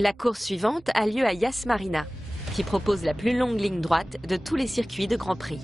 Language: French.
La course suivante a lieu à Yas Marina, qui propose la plus longue ligne droite de tous les circuits de Grand Prix.